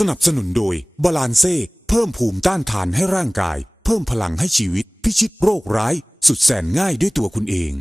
สนับสนุนโดยบาลานเซ่เพิ่มภูมิต้านทานให้ร่างกาย เพิ่มพลังให้ชีวิต พิชิตโรคร้าย สุดแสนง่ายด้วยตัวคุณเอง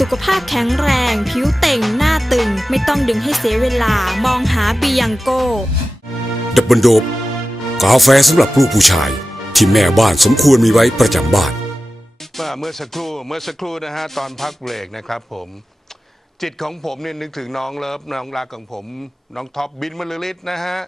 สุขภาพแข็งแรง ผิวเต่งหน้าตึง ไม่ต้องดึงให้เสียเวลา มองหาบียังโกดับเบิลโดบกาแฟสำหรับลูกผู้ชาย ที่แม่บ้านสมควรมีไว้ประจำบ้านเมื่อเมื่อสักครู่เมื่อสักครู่นะฮะตอนพักเบรกนะครับผมจิตของผมเนี่ยนึกถึงน้องเลิฟน้องรักของผม น้องท็อปบินมาลือฤทธิ์นะฮะ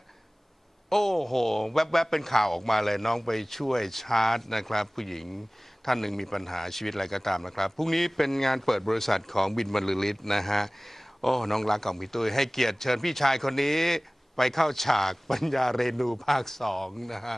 โอ้โห แวบๆเป็นข่าวออกมาเลยน้องไปช่วยชาร์จนะครับ ผู้หญิงท่านหนึ่งมีปัญหาชีวิตอะไรก็ตามนะครับพรุ่งนี้เป็นงานเปิดบริษัทของบินบรรลือฤทธิ์นะฮะโอ้น้องรักของพี่ตุ้ยให้เกียรติเชิญพี่ชายคนนี้ ไปเข้าฉากปัญญาเรนูภาคสองนะฮะ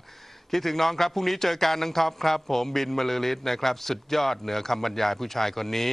คิดถึงน้องครับพรุ่งนี้เจอกันน้องท็อปครับ ผมบินบรรลือฤทธิ์นะครับ สุดยอดเหนือคำบรรยายผู้ชายคนนี้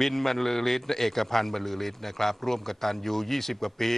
บินบรรลือฤทธิ์เอกพันธ์บรรลือฤทธิ์นะครับ ร่วมกตันยู20 กว่าปี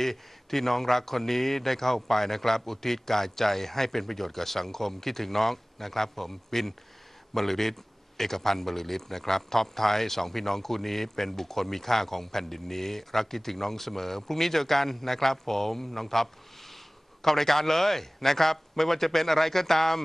ที่น้องรักคนนี้ได้เข้าไปนะครับ อุทิศกายใจให้เป็นประโยชน์กับสังคมคิดถึงน้องนะครับ ผมบินบรรลือฤทธิ์เอกพันธ์บรรลือฤทธิ์นะครับท็อปท้ายสองพี่น้องคู่นี้เป็นบุคคลมีค่าของแผ่นดินนี้ รักคิดถึงน้องเสมอพรุ่งนี้เจอกันนะครับ ผมน้องท็อปเข้ารายการเลยนะครับ ไม่ว่าจะเป็นอะไรก็ตาม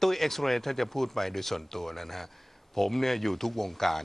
ตุ้ยเอ็กซ์เรย์ถ้าจะพูดไปโดยส่วนตัวแล้วนะฮะผมเนี่ยอยู่ทุกวงการ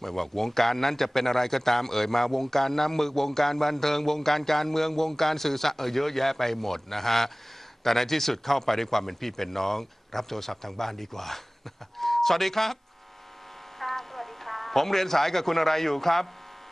ไม่ว่าวงการนั้นจะเป็นอะไรก็ตามเอ่ยมาวงการน้ำหมึกวงการบันเทิง วงการการเมืองวงการสื่อสารเออเยอะแยะไปหมดนะฮะแต่ในที่สุดเข้าไปด้วยความเป็นพี่เป็นน้อง รับโทรศัพท์ทางบ้านดีกว่า สวัสดีครับ ค่ะ สวัสดีค่ะ ผมเรียนสายกับคุณอะไรอยู่ครับ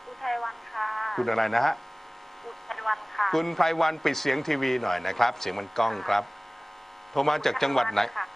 อุทัยวันค่ะ คุณอะไรนะฮะ อุทัยวันค่ะ คุณไพรวันปิดเสียงทีวีหน่อยนะครับ เสียงมันกล้องครับ โทรมาจากจังหวัดไหนค่ะ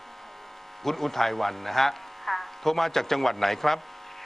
คุณอุทัยวันนะฮะ ค่ะ โทรมาจากจังหวัดไหนครับ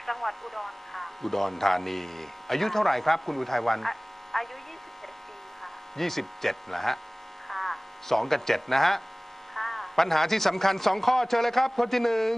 จังหวัดอุดรค่ะ อุดรธานี อายุเท่าไหร่ครับ คุณอุทัยวัน อาอายุ 27 ปีค่ะ 27นะฮะค่ะสองกับเจ็ดนะฮะ ค่ะ ปัญหาที่สำคัญ2ข้อเชิญเลยครับ ข้อที่หนึ่ง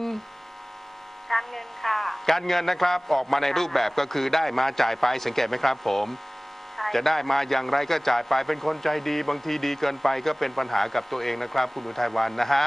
การเงินค่ะ การเงินนะครับออกมาในรูปแบบก็คือได้มาจ่ายไปสังเกตไหมครับผม ใช่จะได้มาอย่างไรก็จ่ายไปเป็นคนใจดี บางทีดีเกินไปก็เป็นปัญหากับตัวเองนะครับ คุณอุทัยวันนะฮะ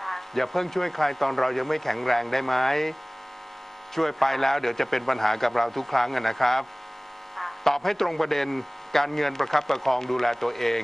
ค่ะ อย่าเพิ่งช่วยใครตอนเรายังไม่แข็งแรงได้ไหม ช่วยไปแล้ว เดี๋ยวจะเป็นปัญหากับเราทุกครั้งอะนะครับค่ะตอบให้ตรงประเด็นการเงินประคับประคองดูแลตัวเอง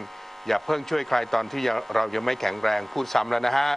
อย่าเพิ่งช่วยใครตอนที่ยังเรายังไม่แข็งแรงพูดซ้ำแล้วนะฮะ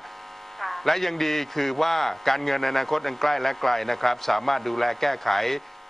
ค่ะและยังดีคือว่าการเงินในอนาคตอันใกล้และไกลนะครับ สามารถดูแลแก้ไข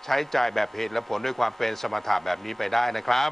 ใช้จ่ายแบบเหตุและผลด้วยความเป็นสมถะแบบนี้ไปได้นะครับ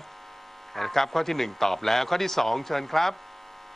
นะครับข้อทีหนึ่งตอบแล้วข้อที่สองเชิญครับ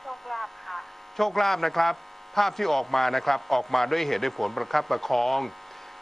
โชคลาภค่ะ โชคลาภนะครับ ภาพที่ออกมานะครับออกมาด้วยเหตุด้วยผลประคับประคอง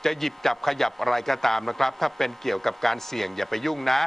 จะหยิบจับขยับอะไรก็ตามนะครับ ถ้าเป็นเกี่ยวกับการเสี่ยงอย่าไปยุ่งนะ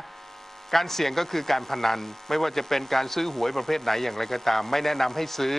การเสี่ยงก็คือการพนัน ไม่ว่าจะเป็นการซื้อหวยประเภทไหนอย่างไรก็ตาม ไม่แนะนำให้ซื้อ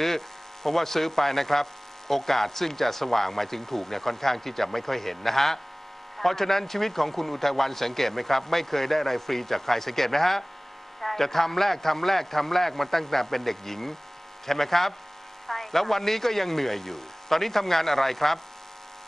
เพราะว่าซื้อไปนะครับ โอกาสซึ่งจะสว่างหมายถึงถูกเนี่ยค่อนข้างที่จะไม่ค่อยเห็นนะฮะเพราะฉะนั้นชีวิตของคุณอุทัยวันสังเกตไหมครับ ไม่เคยได้อะไรฟรีจากใครสังเกตไหมฮะใช่จะทำแรกทำแรกทำแรกมาตั้งแต่เป็นเด็กหญิง ใช่ไหมครับใช่ค่ะแล้ววันนี้ก็ยังเหนื่อยอยู่ ตอนนี้ทำงานอะไรครับ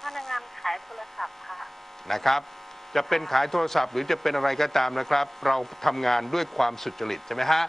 พนักงานขายโทรศัพท์ค่ะ นะครับ จะเป็นขายโทรศัพท์หรือจะเป็นอะไรก็ตามนะครับ เราทำงานด้วยความสุจริตใช่ไหมฮะ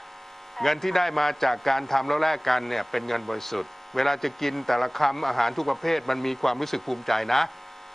เงินที่ได้มาจากการทำแล้วแลกกันเนี่ยเป็นเงินบริสุทธิ์ เวลาจะกินแต่ละคำอาหารทุกประเภทมันมีความรู้สึกภูมิใจนะ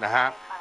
นะฮะใช่ค่ะ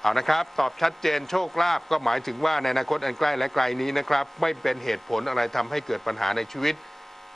เอานะครับตอบชัดเจนโชคลาภก็หมายถึงว่าในอนาคตอันใกล้และไกลนี้นะครับ ไม่เป็นเหตุผลอะไรทำให้เกิดปัญหาในชีวิต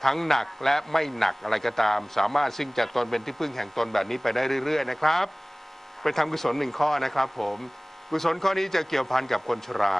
ทั้งหนักและไม่หนักอะไรก็ตาม สามารถซึ่งจะตนเป็นที่พึ่งแห่งตนแบบนี้ไปได้เรื่อย ๆ นะครับ ไปทำกุศลหนึ่งข้อนะครับ ผมกุศลข้อนี้จะเกี่ยวพันกับคนชรา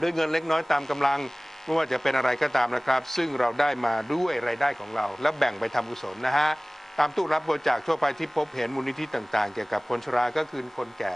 ด้วยเงินเล็กน้อยตามกำลังไม่ว่าจะเป็นอะไรก็ตามนะครับ ซึ่งเราได้มาด้วยรายได้ของเรา แล้วแบ่งไปทำกุศลนะฮะตามตู้รับบริจาคทั่วไปที่พบเห็นมูลนิธิต่างๆ เกี่ยวกับคนชราก็คือคนแก่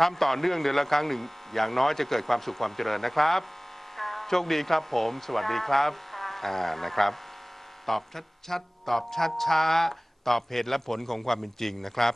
ทำต่อเนื่องเดือนละครั้งหนึ่ง อย่างน้อยจะเกิดความสุขความเจริญนะครับ โชคดีครับผม สวัสดีครับอ่านะครับ ตอบชัดๆตอบชัดช้าตอบเหตุและผลของความเป็นจริงนะครับ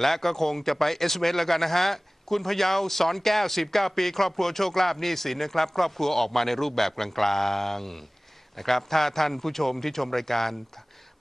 และก็คงจะไป SMS แล้วกันนะฮะ คุณพยาสอนแก้ว 19 ปี ครอบครัวโชคลาภนี้สินนะครับ ครอบครัวออกมาในรูปแบบกลางๆนะครับ ถ้าท่านผู้ชมที่ชมรายการ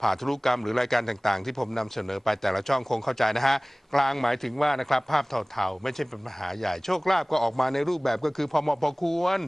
ผ่าธุรกรรมหรือรายการต่างๆ ที่ผมนำเสนอไปแต่ละช่องคงเข้าใจนะฮะ กลางหมายถึงว่านะครับภาพเทาๆ ไม่ใช่เป็นปัญหาใหญ่ โชคลาภก็ออกมาในรูปแบบก็คือพอเหมาะพอควร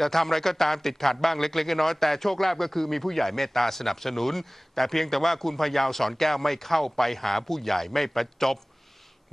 จะทำอะไรก็ตามติดขัดบ้างเล็กๆน้อยๆแต่โชคลาภก็คือมีผู้ใหญ่เมตตาสนับสนุน แต่เพียงแต่ว่าคุณพยาวสอนแก้วไม่เข้าไปหาผู้ใหญ่ไม่ประจบ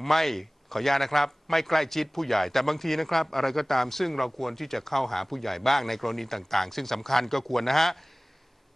ไม่ขออนุญาตนะครับ ไม่ใกล้ชิดผู้ใหญ่ แต่บางทีนะครับ อะไรก็ตามซึ่งเราควรที่จะเข้าหาผู้ใหญ่บ้างในกรณีต่างๆ ซึ่งสำคัญก็ควรนะฮะ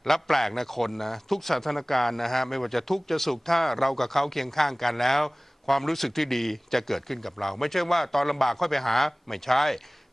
แล้วแปลกนะคนนะทุกสถานการณ์นะฮะไม่ว่าจะทุกข์จะสุขถ้าเรากับเขาเคียงข้างกันแล้ว ความรู้สึกที่ดีจะเกิดขึ้นกับเรา ไม่ใช่ว่าตอนลำบากค่อยไปหาไม่ใช่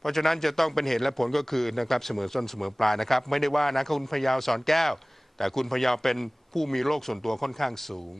เพราะฉะนั้นจะต้องเป็นเหตุและผลก็คือนะครับเสมอต้นเสมอปลายนะครับ ไม่ได้ว่านะคุณพยาวสอนแก้ว แต่คุณพยาวเป็นผู้มีโลกส่วนตัวค่อนข้างสูง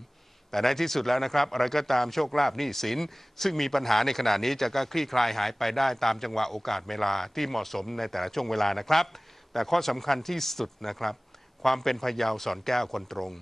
แต่ในที่สุดแล้วนะครับอะไรก็ตามโชคลาภหนี้สิน ซึ่งมีปัญหาในขณะนี้จะก็คลี่คลายหายไปได้ตามจังหวะโอกาสเวลาที่เหมาะสมในแต่ละช่วงเวลานะครับ แต่ข้อสำคัญที่สุดนะครับ ความเป็นพยาวสอนแก้วคนตรง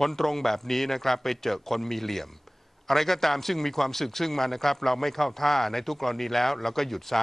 คนตรงแบบนี้นะครับไปเจอคนมีเหลี่ยม อะไรก็ตามซึ่งมีความสึกซึ่งมานะครับ เราไม่เข้าท่าในทุกกรณีแล้ว เราก็หยุดซะ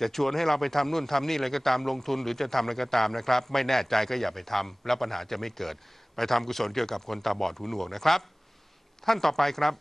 จะชวนให้เราไปทำนู่นทำนี่อะไรก็ตามลงทุน หรือจะทำอะไรก็ตามนะครับ ไม่แน่ใจก็อย่าไปทำแล้วปัญหาจะไม่เกิด ไปทำกุศลเกี่ยวกับคนตาบอดหูหนวกนะครับ ท่านต่อไปครับ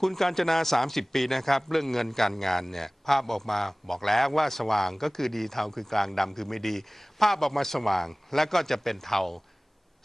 คุณการจนา 30 ปีนะครับ เรื่องเงินการงานเนี่ยภาพออกมาบอกแล้วว่าสว่างก็คือดีเทาคือกลางดำคือไม่ดี ภาพออกมาสว่างและก็จะเป็นเทา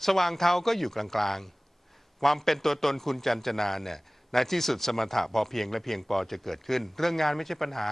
สว่างเทาก็อยู่กลางๆ ความเป็นตัวตนคุณจันจนาเนี่ยในที่สุดสมถะพอเพียงและเพียงพอจะเกิดขึ้น เรื่องงานไม่ใช่ปัญหา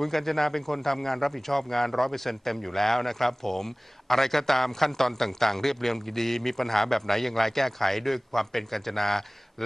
คุณกัญจนาเป็นคนทำงานรับผิดชอบงานร้อยเปอร์เซ็นต์เต็มอยู่แล้วนะครับ ผมอะไรก็ตามขั้นตอนต่างๆ เรียบเรียงดีมีปัญหาแบบไหนอย่างไรแก้ไขด้วยความเป็นกัญจนา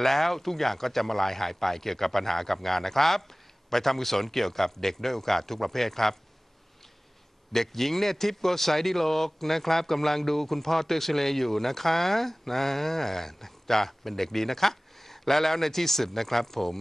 แล้วทุกอย่างก็จะมาลายหายไปเกี่ยวกับปัญหากับงานนะครับ ไปทำกุศลเกี่ยวกับเด็กด้วยโอกาสทุกประเภทครับเด็กหญิงเนี่ยทิพย์โกไซดิโลกนะครับกำลังดูคุณพ่อตึกเสเลอยู่นะคะนะจ้ะเป็นเด็กดีนะคะ และแล้วในที่สุดนะครับผม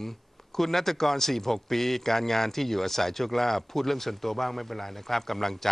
คุณนัตกร 46 ปี การงานที่อยู่อาศัยโชคลาภพูดเรื่องส่วนตัวบ้างไม่เป็นไรนะครับกำลังใจ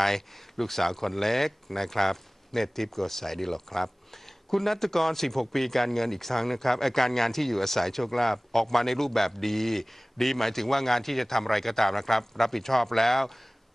ลูกสาวคนเล็กนะครับเนตทิพย์โกไซดิโลกครับ คุณนัตกร 16 ปีการเงินอีกครั้งนะครับอ่อการงานที่อยู่อาศัยโชคลาภออกมาในรูปแบบดี ดีหมายถึงว่างานที่จะทำอะไรก็ตามนะครับ รับผิดชอบแล้ว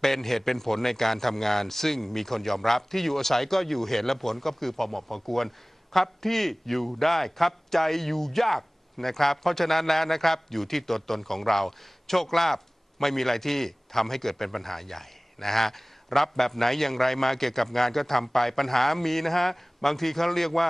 เป็นเหตุเป็นผลในการทำงาน ซึ่งมีคนยอมรับที่อยู่อาศัยก็อยู่เหตุและผลก็คือพอเหมาะพอควร ครับที่อยู่ได้ครับใจอยู่ยาก นะครับ เพราะฉะนั้นแล้วนะครับอยู่ที่ตัวตนของเรา โชคลาภไม่มีอะไรที่ทำให้เกิดเป็นปัญหาใหญ่นะฮะรับแบบไหนอย่างไรมาเกี่ยวกับงานก็ทำไปปัญหามีนะฮะบางทีเขาเรียกว่า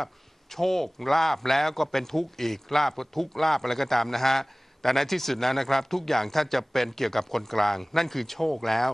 โชคลาภแล้วก็เป็นทุกข์อีกลาบทุกข์ลาบอะไรก็ตามนะฮะแต่ในที่สุดแล้วนะครับ ทุกอย่างถ้าจะเป็นเกี่ยวกับคนกลาง นั่นคือโชคแล้ว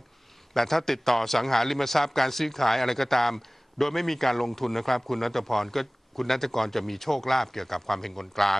แต่ถ้าติดต่อสังหาริมทรัพย์การซื้อขายอะไรก็ตาม โดยไม่มีการลงทุนนะครับ คุณนัทพรก็คุณนัทกรจะมีโชคลาภเกี่ยวกับความเป็นคนกลาง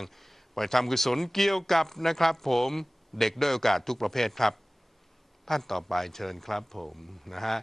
ไปทำกุศลเกี่ยวกับนะครับ ผมเด็กด้วยโอกาสทุกประเภทครับท่านต่อไปเชิญครับผมนะฮะ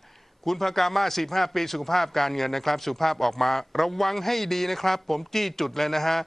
คุณพกามา45ปีสุขภาพการเงินนะครับ สุขภาพออกมาระวังให้ดีนะครับ ผมจี้จุดเลยนะฮะ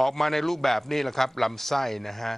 ออกมาในรูปแบบนี้แหละครับลำไส้นะฮะ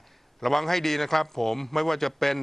ระวังให้ดีนะครับ ผมไม่ว่าจะเป็น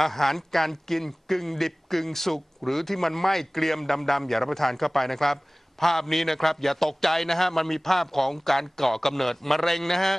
อาหารการกินกึ่งดิบกึ่งสุกหรือที่มันไหม้เกรียมดำๆอย่ารับประทานเข้าไปนะครับ ภาพนี้นะครับ อย่าตกใจนะฮะมันมีภาพของการก่อกำเนิดมะเร็งนะฮะ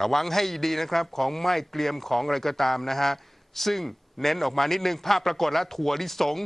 ระวังให้ดีนะครับ ของไหม้เกรียมของอะไรก็ตามนะฮะ ซึ่งเน้นออกมานิดนึงภาพปรากฏแล้วถั่วลิสง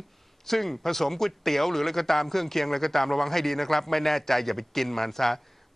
ซึ่งผสมก๋วยเตี๋ยวหรืออะไรก็ตามเครื่องเคียงอะไรก็ตามระวังให้ดีนะครับ ไม่แน่ใจอย่าไปกินมันซะ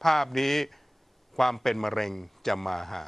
ภาพนี้ความเป็นมะเร็งจะมาหา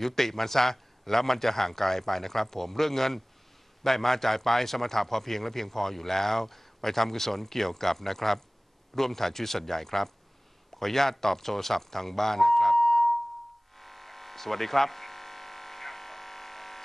ยุติมันซะ แล้วมันจะห่างไกลไปนะครับ ผมเรื่องเงินได้มาจ่ายไปสมถะพอเพียงและเพียงพออยู่แล้ว ไปทำกุศลเกี่ยวกับนะครับ ร่วมถ่ายชีวิตสัตว์ใหญ่ครับ ขออนุญาตตอบโทรศัพท์ทางบ้านนะครับ สวัสดีครับ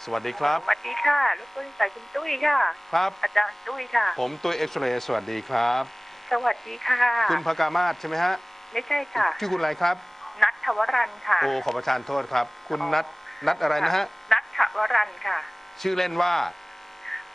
สวัสดีครับ สวัสดีค่ะลูกตุ้ยสายคุณตุ้ยค่ะ ครับ อาจารย์ตุ้ยค่ะ ผมตุ้ยเอ็กซเรย์สวัสดีครับ สวัสดีค่ะ คุณพกามาศใช่ไหมฮะ ไม่ใช่ค่ะ ชื่อคุณอะไรครับ นัทธวรันท์ค่ะ โอ้ ขอประทานโทษครับ คุณอ๋อนัท นัทอะไรนะฮะ นัทธวรันท์ค่ะ ชื่อเล่นว่า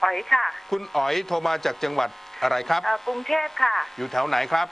อ๋อยค่ะ คุณอ๋อยโทรมาจากจังหวัดอะไรครับเอ่อกรุงเทพค่ะ อยู่แถวไหนครับ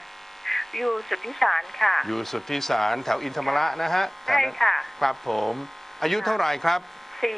อยู่สุทธิสารค่ะ อยู่สุทธิสารแถวอินธรรมระนะฮะใช่ค่ะ ครับผม อายุเท่าไหร่ครับ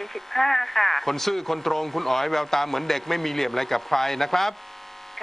45ค่ะ คนซื่อคนตรงคุณอ๋อยแววตาเหมือนเด็กไม่มีเหลี่ยมอะไรกับใครนะครับ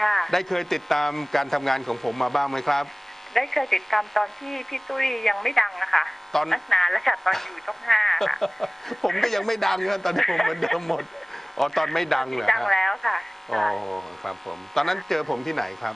ค่ะ ได้เคยติดตามการทำงานของผมมาบ้างไหมครับ ได้เคยติดตามตอนที่พี่ตุ้ยยังไม่ดังนะคะตอน นักนานแล้วค่ะตอนอยู่ช่องห้าค่ะ ผมก็ยังไม่ดังนะตอนนี้ผมเหมือนเดิมหมดอ๋อตอนไม่ดังเหรอดังฮะแล้วค่ะอ๋อใช่ครับผม ตอนนั้นเจอผมที่ไหนครับ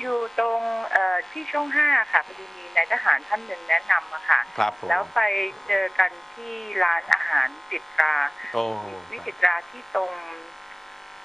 อยู่ตรงเอ่อที่ช่องห้าค่ะพอดีมีนายทหารท่านหนึ่งแนะนำอะค่ะ ครับผมแล้วไปเจอกันที่ร้านอาหารจิตราโอ้วิจิตราที่ตรง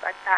ประชา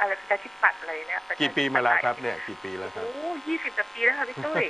อะไรประชาธิปัตย์เลยเนี่ยประชาธิกี่ปัตย์ปีมาแล้วครับเนี่ยกี่ปีแล้วครับโอ้ยี่สิบกว่าปีแล้วค่ะพี่ตุ้ย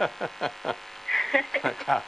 นะครับ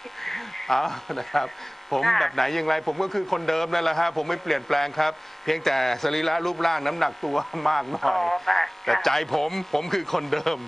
เอานะครับ ผมค่ะแบบไหนอย่างไร ผมก็คือคนเดิมนั่นแหละฮะผมไม่เปลี่ยนแปลงครับ เพียงแต่สรีระรูปร่างน้ำหนักตัวมากหน่อ๋ออยค่ะแต่ใจผมผมคือคนเดิม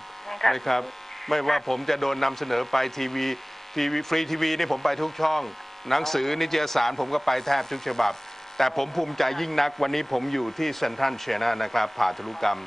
ค่ะนะครับ ไม่ว่าผมจะโดนนำเสนอไปทีวีทีวีฟรีทีวีนี่ผมไปทุกช่อง หนังสือนิตยสารผมก็ไปแทบทุกฉบับ แต่ผมภูมิใจยิ่งนักวันนี้ผมอยู่ที่เซนทรัลเชนานะครับผ่าธุรกรรม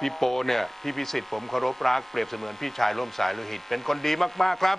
พี่โปเนี่ยพี่พิสิทธิ์ผมเคารพรักเปรียบเสมือนพี่ชายร่วมสายโลหิต เป็นคนดีมากๆครับ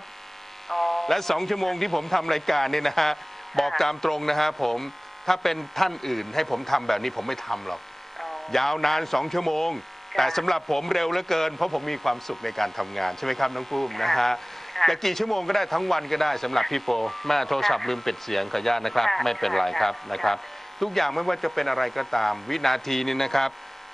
อ๋อและสองชั่วโมงที่ผมทำรายการนี่นะฮะบอกตามตรงนะฮะผมถ้าเป็นท่านอื่นให้ผมทำแบบนี้ผมไม่ทำหรอกอ๋อยาวนานสองชั่วโมงค่ะ แต่สำหรับผมเร็วเหลือเกิน เพราะผมมีความสุขในการทำงาน ใช่ไหมครับน้องปุ้มนะฮะค่ะจะกี่ชั่วโมงก็ได้ทั้งวันก็ได้สำหรับพี่โปแม่โทรศัพท์ลืมปิดเสียงขออนุญาตนะครับ ค่ะไม่เป็นไรครับค่ะนะครับ ทุกอย่างไม่ว่าจะเป็นอะไรก็ตาม วินาทีนี้นะครับ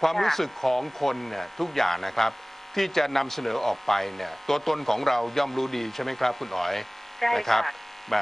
ความค่ะ รู้สึกของคนเนี่ยทุกอย่างนะครับ ที่จะนำเสนอออกไปเนี่ยตัวตนของเราย่อมรู้ดีใช่ไหมครับ คุณอ๋อย ใช่นะครับ ค่ะ แหม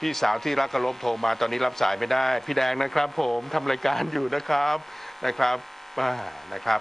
พี่สาวที่รักกระลบโทรมาตอนนี้รับสายไม่ได้ พี่แดงนะครับ ผมทำรายการอยู่นะครับนะครับอ่านะครับ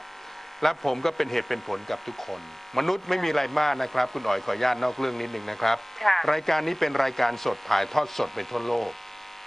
และผมก็เป็นเหตุเป็นผลกับทุกคน มนุษย์ไม่มีอะไรมากนะครับ คุณอ๋อยขออนุญาตนอกเรื่องนิดนึงนะครับ ค่ะรายการนี้เป็นรายการสดถ่ายทอดสดไปทั่วโลก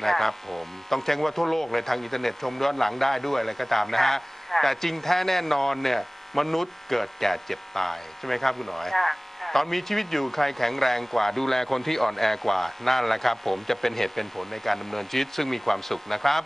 นะครับ ผมต้องแจ้งว่าทั่วโลกเลยทางอินเทอร์เน็ตชมย้อนหลังได้ด้วยอะไรก็ตามนะฮะค่ะ แต่จริงแท้แน่นอนเนี่ยมนุษย์เกิดแก่เจ็บตายใช่ไหมครับคุณอ๋อย ค่ะค่ะตอนมีชีวิตอยู่ใครแข็งแรงกว่า ดูแลคนที่อ่อนแอกว่านั่นแหละครับ ผมจะเป็นเหตุเป็นผลในการดำเนินชีวิตซึ่งมีความสุขนะครับ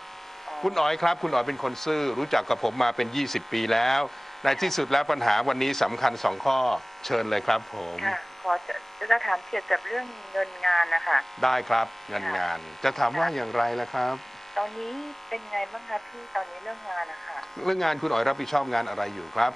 คุณอ๋อยครับ คุณอ๋อยเป็นคนซื่อรู้จักกับผมมาเป็น 20 ปีแล้ว ในที่สุดแล้วปัญหาวันนี้สำคัญสองข้อเชิญเลยครับผมค่ะขอจะจะถามเกี่ยวกับเรื่องเงินงานนะคะได้ครับเงินงาน จะถามว่าอย่างไรล่ะครับ ตอนนี้เป็นไงบ้างคะพี่ตอนนี้เรื่องงานนะคะเรื่องงานคุณอ๋อยรับผิดชอบงานอะไรอยู่ครับ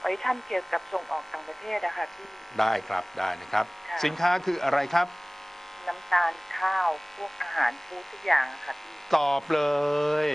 ไว้ทำเกี่ยวกับส่งออกต่างประเทศนะคะพี่ได้ครับได้นะครับค่ะสินค้าคืออะไรครับ น้ำตาลข้าวพวกอาหารฟู้ดทุกอย่างอะค่ะพี่ตอบเลย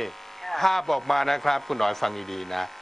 ค่ะภาพออกมานะครับ คุณอ๋อยฟังดีๆนะค่ะ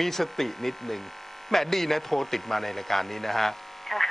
มีสตินิดหนึ่งแหม่ดีนะโทรติดมาในรายการนี้นะฮะค่ะ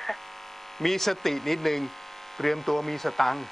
มีสตินิดหนึ่งเตรียมตัวมีสตังค์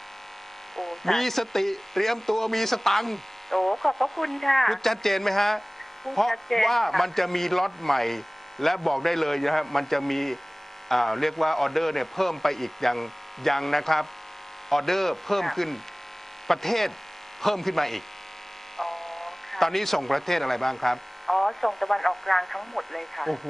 โอ้มีสติเตรียมตัวมีสตังค์โอ้ขอบพระคุณค่ะพูดชัดเจนไหมฮะพูดเพราะชัดจนว่าค่ะมันจะมีล็อตใหม่ และบอกได้เลยนะฮะมันจะมีอ่าเรียกว่าออเดอร์เนี่ยเพิ่มไปอีกอย่างยังนะครับออเดอร์เพิ่มขึ้นประเทศเพิ่มขึ้นมาอีกอ๋อค่ะตอนนี้ส่งประเทศอะไรบ้างครับ อ๋อส่งตะวันออกกลางทั้งหมดเลยค่ะ โอ้โห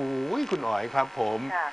คุณอ๋อยครับผม ค่ะ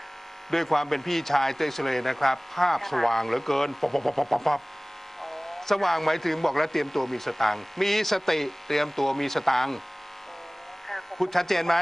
ด้วยความเป็นพี่ชายเตยเสเลนะครับ ภาพค่ะ สว่างเหลือเกินปั๊บปั๊บปั๊บปั๊บปั๊บอ๋อสว่างหมายถึงบอกแล้วเตรียมตัวมีสตังค์มีสติเตรียมตัวมีสตังค์อ๋อค่ะขอบพูดชัดเจนไหม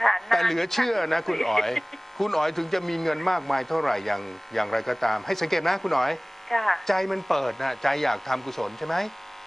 ค่ะาแต่เหลือเชื่อนะคุณอ๋อย คุณอ๋อยถึงจะมีเงินมากมายเท่าไหร่อย่างอย่างไรก็ตาม ให้สังเกตนะคุณอ๋อย ค่ะใจมันเปิดนะใจอยากทำกุศลใช่ไหม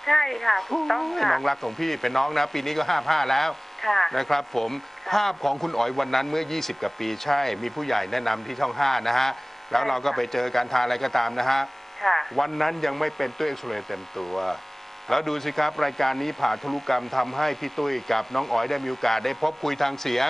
ใช่ค่ะถูกต้องโยค่ะน้องรักของพี่เป็นน้องนะ ปีนี้ก็ห้าผ้าแล้ว ค่ะ นะครับผมภาพของคุณอ๋อยวันนั้นเมื่อ 20กว่าปีใช่ มีผู้ใหญ่แนะนำที่ช่องห้านะฮะ แล้วเราก็ไปเจอการทานอะไรก็ตามนะฮะ ค่ะ วันนั้นยังไม่เป็นตุ้ยเอ็กซเรย์เต็มตัว แล้วดูสิครับ รายการนี้ผ่าธุรกรรมทำให้พี่ตุ้ยกับน้องอ๋อยได้มีโอกาสได้พบคุยทางเสียง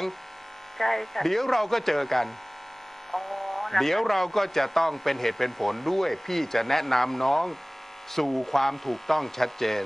ใช่ค่ะเดี๋ยวเราก็เจอกัน อ๋อนะคะเดี๋ยวเราก็จะต้องเป็นเหตุเป็นผลด้วย พี่จะแนะนำน้องสู่ความถูกต้องชัดเจน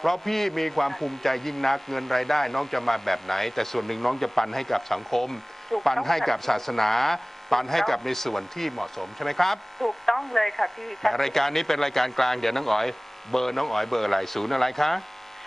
เพราะพี่มีความภูมิใจยิ่งนักเงินรายได้น้องจะมาแบบไหน แต่ส่วนหนึ่งน้องจะปันให้กับสังคม ถูกต้องปันให้กับศาสนา ปันให้ถูกต้องกับในส่วนที่เหมาะสมใช่ไหมครับถูกต้องเลยค่ะพี่แต่รายการนี้เป็นรายการกลางเดี๋ยวน้องอ๋อยเบอร์น้องอ๋อยเบอร์อะไรศูนย์อะไรคะ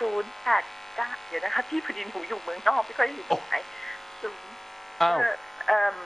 ศูนย์แปดเก้าเดี๋ยวนะคะพี่พอดีหนูอยู่เมืองนอกไม่ค่อยอยู่ตรงไหนศูนย์อ้าวเอ่อเอ่ม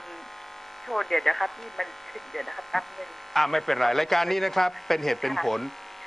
โทษเดี๋ยวนะคะพี่มันขึ้นเดี๋ยวนะคะแป๊บนึงอ่าไม่เป็นไรรายการนี้นะครับ เป็นเหตุเป็นผล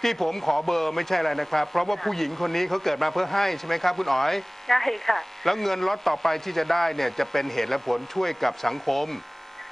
ที่ผมขอเบอร์ไม่ใช่อะไรนะครับ เพราะว่าผู้หญิงคนนี้เขาเกิดมาเพื่อให้ใช่ไหมครับคุณอ๋อย ใช่ค่ะ แล้วเงินล็อตต่อไปที่จะได้เนี่ยจะเป็นเหตุและผลช่วยกับสังคม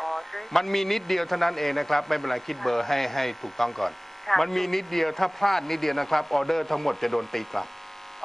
อ๋อช่วย มันมีนิดเดียวเท่านั้นเองนะครับ ไม่เป็นไรคิดเบอร์ให้ให้ถูกต้องก่อน ค่ะ มันมีนิดเดียวถ้าพลาดนิดเดียวนะครับออเดอร์ทั้งหมดจะโดนตีกลับ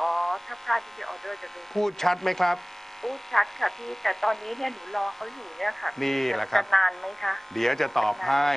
อ๋อ ถ้าพลาดที่จะออเดอร์จะดูพูดชัดไหมครับ พูดชัดค่ะพี่ แต่ตอนนี้เนี่ยหนูรอเขาอยู่เนี่ยค่ะนี่แหละครับ จนานไหมคะ เดี๋ยวจะตอบให้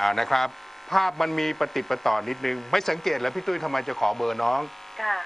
อ่านะครับ ภาพมันมีปฏิดประต่อนิดนึง ไม่สังเกตแล้วพี่ตุ้ยทำไมจะขอเบอร์น้อง ค่ะ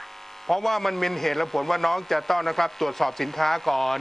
เพราะว่ามันเป็นเหตุและผลว่าน้องจะต้องนะครับ ตรวจสอบสินค้าก่อน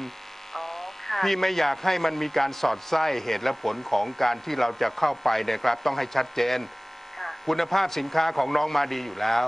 อ๋อ ค่ะ พี่ไม่อยากให้มันมีการสอดไส้เหตุและผลของการที่เราจะเข้าไปเนะครับ ต้องให้ชัดเจน ค่ะ คุณภาพสินค้าของน้องมาดีอยู่แล้ว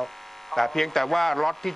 แต่เพียงแต่ว่าล็อตที่จะ